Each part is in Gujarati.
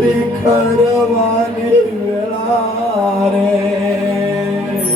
વિખરવાની વેળા રે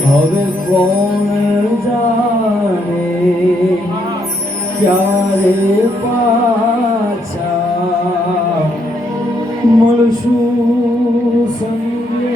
હવે કોણ જાણે ક્યારે પાછા મળશું સંગે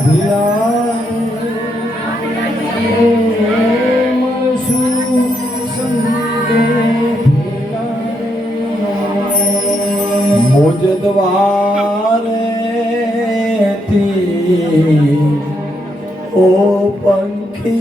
ભીલાએ મળશું સંગે મુજ દ્વારેથી ઓ પંખીડા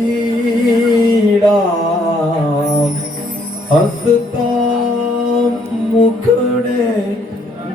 હસતા મુખડે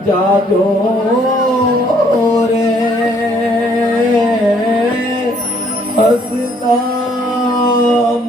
જાજો રે. હસતા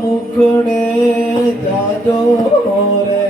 મુખડે જાજો રે.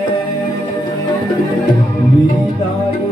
વિદાય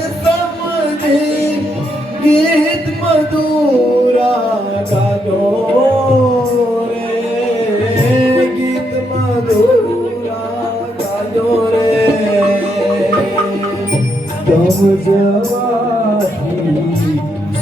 તમ જવાથી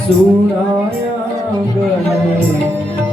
સુનાયા ગણે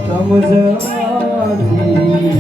તમ જવાથી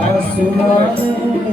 આ સુનાયા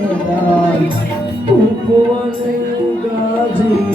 ઉપવન ગાજી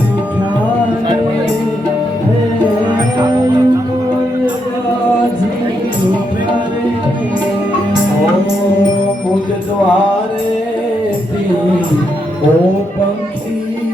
ઓ મુજ